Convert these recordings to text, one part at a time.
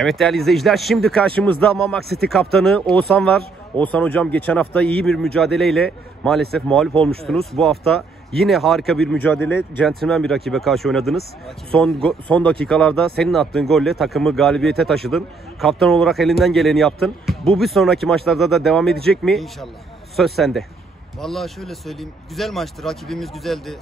Evet değerli izleyiciler şimdi karşımızda Mamak City kaptanı Oğuzhan var. Oğuzhan hocam geçen hafta iyi bir mücadeleyle maalesef mağlup olmuştunuz. Bu hafta yine harika bir mücadele, centilmen bir rakibe karşı oynadınız. Son son dakikalarda senin attığın golle takımı galibiyete taşıdın. Kaptan olarak elinden geleni yaptın. Bu bir sonraki maçlarda da devam edecek mi? İnşallah. Söz sende. Vallahi şöyle söyleyeyim. Güzel maçtı. Rakibimiz güzeldi.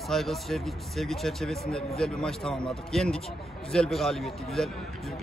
Saygı, sevgi, sevgi çerçevesinde güzel bir maç tamamladık. Yendik. Güzel bir galibiyetti. Güzel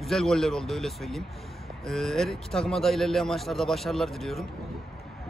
güzel goller oldu öyle söyleyeyim. Ee, her iki takıma da ilerleyen maçlarda başarılar diliyorum.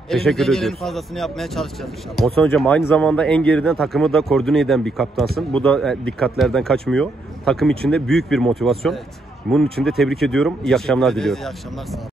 Teşekkür Elimizden gelenin ediyoruz. fazlasını yapmaya çalışacağız inşallah. Oğuzhan hocam aynı zamanda en geriden takımı da koordine eden bir kaptansın. Bu da e, dikkatlerden kaçmıyor. Takım içinde büyük bir motivasyon. Evet. Bunun için de tebrik ediyorum. İyi akşamlar Teşekkür ederiz, diliyorum. İyi akşamlar. Sağ olun.